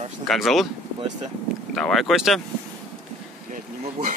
страшно. Как зовут? Костя. Давай, Костя. Блять, не могу.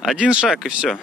Один шаг и все.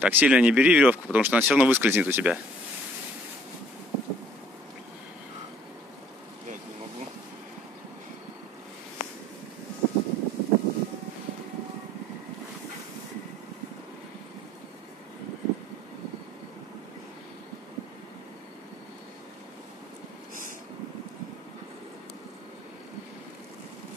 Так сильно не бери веревку, потому что она все равно выскользнет у тебя. Блять, не могу.